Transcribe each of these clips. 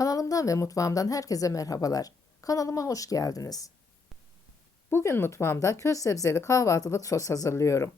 Kanalımdan ve mutfağımdan herkese merhabalar. Kanalıma hoş geldiniz. Bugün mutfağımda köz sebzeli kahvaltılık sos hazırlıyorum.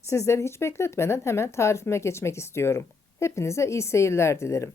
Sizleri hiç bekletmeden hemen tarifime geçmek istiyorum. Hepinize iyi seyirler dilerim.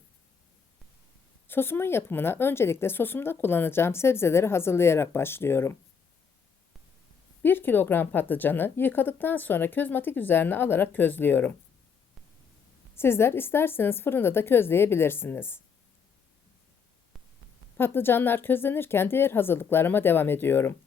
Sosumun yapımına öncelikle sosumda kullanacağım sebzeleri hazırlayarak başlıyorum. 1 kilogram patlıcanı yıkadıktan sonra közmatik üzerine alarak közlüyorum. Sizler isterseniz fırında da közleyebilirsiniz. Patlıcanlar közlenirken diğer hazırlıklarıma devam ediyorum.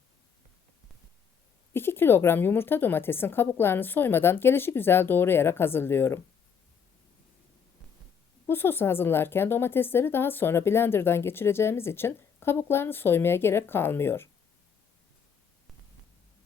2 kilogram yumurta domatesin kabuklarını soymadan gelişi güzel doğrayarak hazırlıyorum. Bu sosu hazırlarken domatesleri daha sonra blenderdan geçireceğimiz için kabuklarını soymaya gerek kalmıyor.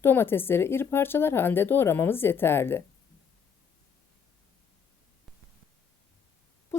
Domatesleri iri parçalar halinde doğramamız yeterli.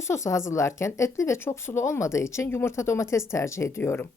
Sosu hazırlarken etli ve çok sulu olmadığı için yumurta domates tercih ediyorum.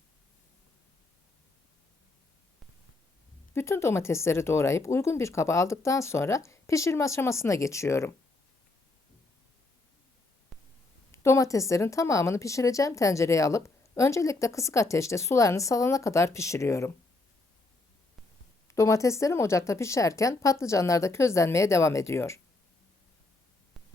Bütün domatesleri doğrayıp uygun bir kaba aldıktan sonra pişirme aşamasına geçiyorum. Domateslerin tamamını pişireceğim tencereye alıp öncelikle kısık ateşte sularını salana kadar pişiriyorum. Domateslerim ocakta pişerken patlıcanlar da közlenmeye devam ediyor.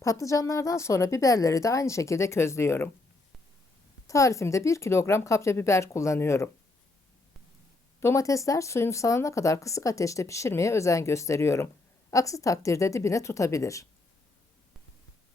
Patlıcanlardan sonra biberleri de aynı şekilde közlüyorum. Tarifimde 1 kilogram kapya biber kullanıyorum. Domatesler suyunu salana kadar kısık ateşte pişirmeye özen gösteriyorum. Aksi takdirde dibine tutabilir.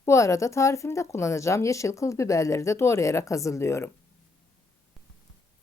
Bu arada tarifimde kullanacağım yeşil kıl biberleri de doğrayarak hazırlıyorum.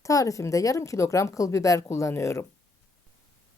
Tarifimde yarım kilogram kıl biber kullanıyorum.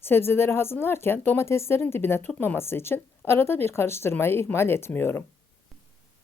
Sebzeleri hazırlarken domateslerin dibine tutmaması için arada bir karıştırmayı ihmal etmiyorum.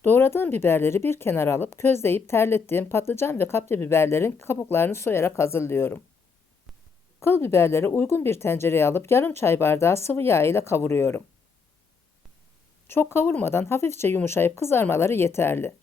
Doğradığım biberleri bir kenara alıp közleyip terlettiğim patlıcan ve kapya biberlerin kabuklarını soyarak hazırlıyorum. Kıl biberleri uygun bir tencereye alıp yarım çay bardağı sıvı yağ ile kavuruyorum. Çok kavurmadan hafifçe yumuşayıp kızarmaları yeterli.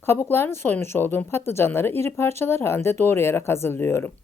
Kabuklarını soymuş olduğum patlıcanları iri parçalar halinde doğrayarak hazırlıyorum.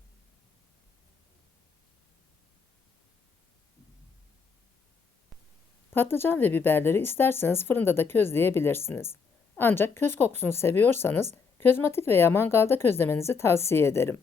Patlıcan ve biberleri isterseniz fırında da közleyebilirsiniz. Ancak köz kokusunu seviyorsanız közmatik veya mangalda közlemenizi tavsiye ederim.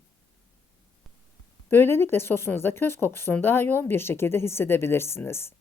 Böylelikle sosunuzda köz kokusunu daha yoğun bir şekilde hissedebilirsiniz.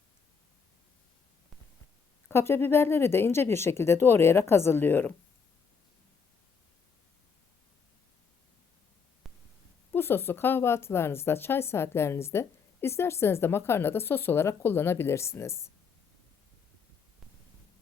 Kapya biberleri de ince bir şekilde doğrayarak hazırlıyorum. Bu sosu kahvaltılarınızda, çay saatlerinizde, isterseniz de makarnada sos olarak kullanabilirsiniz.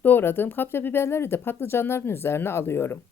Doğradığım kapya biberleri de patlıcanların üzerine alıyorum.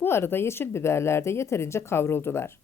Bu arada yeşil biberler de yeterince kavruldular.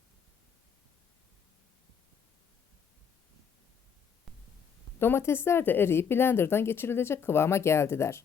Domatesler de eriyip blenderdan geçirilecek kıvama geldiler.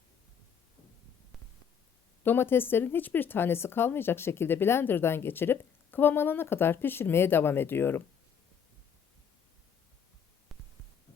Domateslerin hiçbir tanesi kalmayacak şekilde blenderdan geçirip kıvam alana kadar pişirmeye devam ediyorum.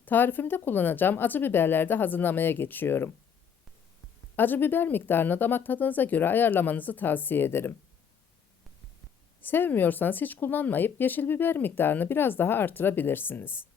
Tarifimde kullanacağım acı biberleri de hazırlamaya geçiyorum. Acı biber miktarını damak tadınıza göre ayarlamanızı tavsiye ederim. Sevmiyorsanız hiç kullanmayıp yeşil biber miktarını biraz daha artırabilirsiniz.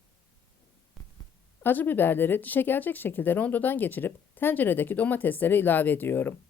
Acı biberleri dişe gelecek şekilde rondodan geçirip tenceredeki domateslere ilave ediyorum.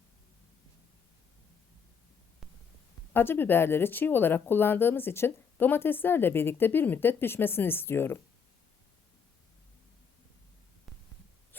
Acı biberleri çiğ olarak kullandığımız için domateslerle birlikte bir müddet pişmesini istiyorum.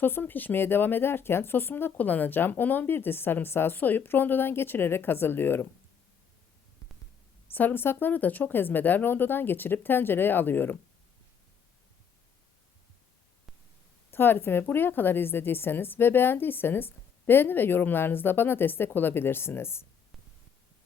Sosum pişmeye devam ederken sosumda kullanacağım 10-11 diş sarımsağı soyup rondodan geçirerek hazırlıyorum. Sarımsakları da çok ezmeden rondodan geçirip tencereye alıyorum. Tarifimi buraya kadar izlediyseniz ve beğendiyseniz beğeni ve yorumlarınızla bana destek olabilirsiniz.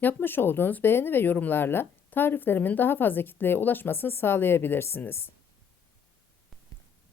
Yapmış olduğunuz beğeni ve yorumlarla tariflerimin daha fazla kitleye ulaşmasını sağlayabilirsiniz.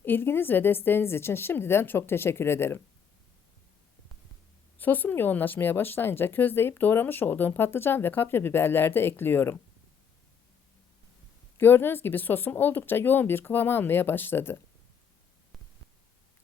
İlginiz ve desteğiniz için şimdiden çok teşekkür ederim. Sosum yoğunlaşmaya başlayınca közleyip doğramış olduğum patlıcan ve kapya biberler de ekliyorum. Gördüğünüz gibi sosum oldukça yoğun bir kıvam almaya başladı.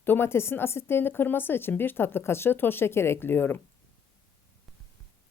Domatesin asitlerini kırması için bir tatlı kaşığı toz şeker ekliyorum.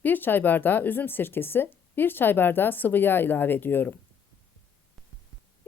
1 çay bardağı üzüm sirkesi, 1 çay bardağı sıvı yağ ilave ediyorum.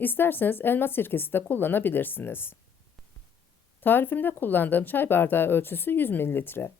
İsterseniz elma sirkesi de kullanabilirsiniz. Tarifimde kullandığım çay bardağı ölçüsü 100 mililitre.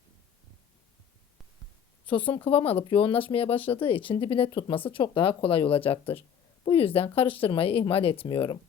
Sosum kıvam alıp yoğunlaşmaya başladığı için dibine tutması çok daha kolay olacaktır. Bu yüzden karıştırmayı ihmal etmiyorum.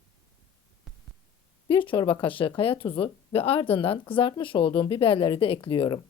Bir çorba kaşığı kaya tuzu ve ardından kızartmış olduğum biberleri de ekliyorum.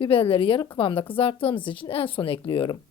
Biberleri yarı kıvamda kızarttığımız için en son ekliyorum.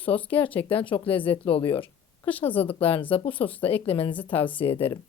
Sos gerçekten çok lezzetli oluyor. Kış hazırlıklarınıza bu sosu da eklemenizi tavsiye ederim.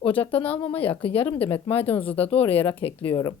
Ocaktan almama yakın yarım demet maydanozu da doğrayarak ekliyorum.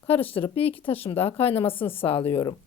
Karıştırıp bir iki taşım daha kaynamasını sağlıyorum.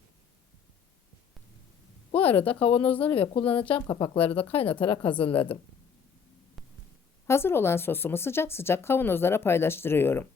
Bu arada kavanozları ve kullanacağım kapakları da kaynatarak hazırladım. Hazır olan sosumu sıcak sıcak kavanozlara paylaştırıyorum.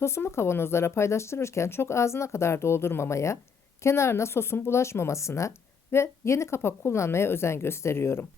Sosumu kavanozlara paylaştırırken çok ağzına kadar doldurmamaya, kenarına sosun bulaşmamasına ve yeni kapak kullanmaya özen gösteriyorum.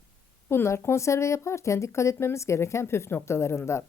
Bunlar konserve yaparken dikkat etmemiz gereken püf noktalarından.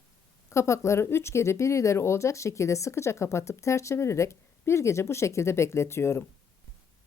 Kapakları 3 geri 1 ileri olacak şekilde sıkıca kapatıp ters çevirerek bir gece bu şekilde bekletiyorum.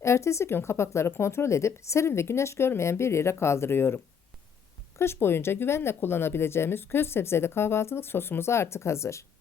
Ertesi gün kapakları kontrol edip serin ve güneş görmeyen bir yere kaldırıyorum. Kış boyunca güvenle kullanabileceğimiz köz sebzeli kahvaltılık sosumuz artık hazır.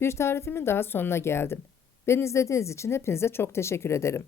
Bir tarifimin daha sonuna geldim. Beni izlediğiniz için hepinize çok teşekkür ederim.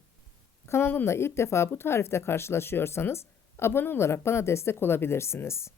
Kanalımla ilk defa bu tarifte karşılaşıyorsanız abone olarak bana destek olabilirsiniz.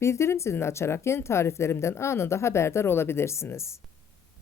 Bildirim zilini açarak yeni tariflerimden anında haberdar olabilirsiniz.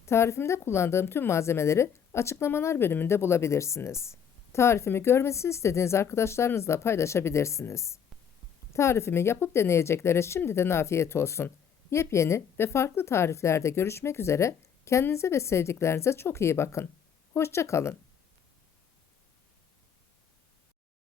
Tarifimde kullandığım tüm malzemeleri açıklamalar bölümünde bulabilirsiniz. Tarifimi görmesini istediğiniz arkadaşlarınızla paylaşabilirsiniz. Tarifimi yapıp deneyeceklere şimdiden afiyet olsun. Yepyeni ve farklı tariflerde görüşmek üzere. Kendinize ve sevdiklerinize çok iyi bakın. Hoşça kalın.